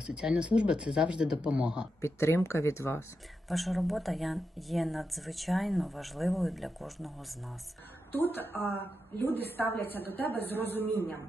Соціальна служба це завжди допомога. підтримка від вас. Ваша робота є надзвичайно важливою для кожного з нас. Тут а, люди ставляться до тебе з розумінням.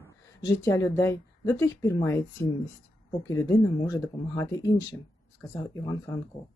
Життя людей до тих пір має цінність, поки людина може допомагати іншим, сказав Іван Франко.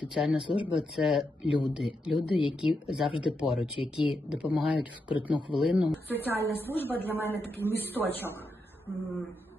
Соціальна служба це люди, люди, які завжди поруч, які допомагають в скрутну хвилину. Соціальна служба для мене такий місточок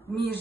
між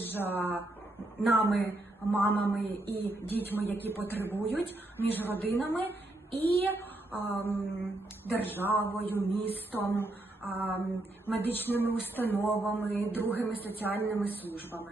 нами, мамами і дітьми, які потребують, між родинами і ам, державою, містом, ам, медичними установами, другими соціальними службами.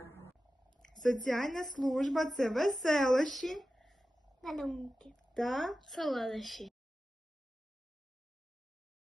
Соціальна служба це веселощі Малюнки. та Солодощі.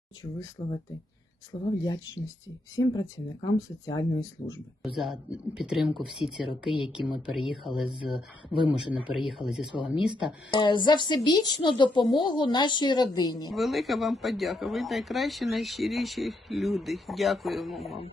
Хочу висловити слова вдячності всім працівникам соціальної служби. За підтримку всі ці роки, які ми переїхали з вимушено переїхали зі свого міста. за всебічну допомогу нашій родині. Велика вам подяка. Ви найкращі, найщиріші люди. Дякуємо вам.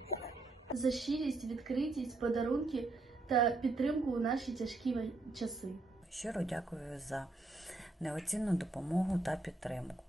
За щирість, відкритість, подарунки та підтримку у наші тяжкі часи. Щиро дякую за неоцінну допомогу та підтримку.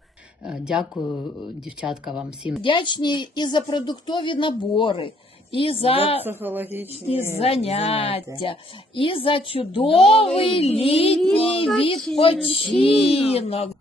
Дякую, дівчатка, вам всім. Вдячні і за продуктові набори, і за, психологічні і заняття, і за чудовий літній відпочинок.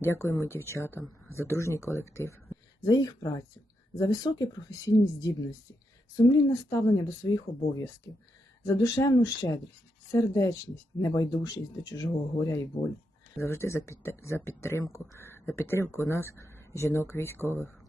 Дякуємо дівчатам за дружній колектив. За їх працю, за високі професійні здібності, сумлінне ставлення до своїх обов'язків, за душевну щедрість, сердечність, небайдужість до чужого горя і болю. Завжди за, підт- за підтримку, за підтримку нас, жінок військових,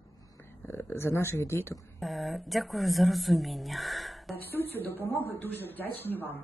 е, за наших діток. Е, Дякую за розуміння. За всю цю допомогу дуже вдячні вам.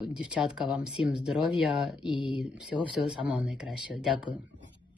Дівчатка, вам всім здоров'я і всього всього самого найкращого. Дякую.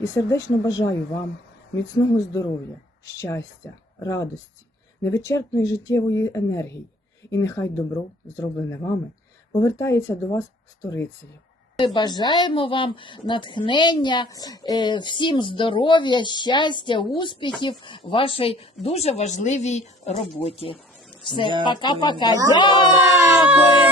І сердечно бажаю вам міцного здоров'я, щастя, радості, невичерпної життєвої енергії, і нехай добро, зроблене вами, повертається до вас сторицею. Ми бажаємо вам натхнення, е, всім здоров'я, щастя, успіхів в вашій дуже важливій роботі. Все, Дякую. пока-пока.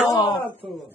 Дякуємо!